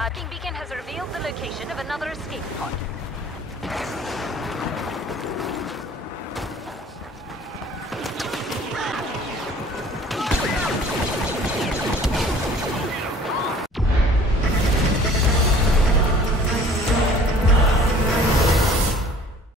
Uh, King Beacon has revealed the location of another escape pod.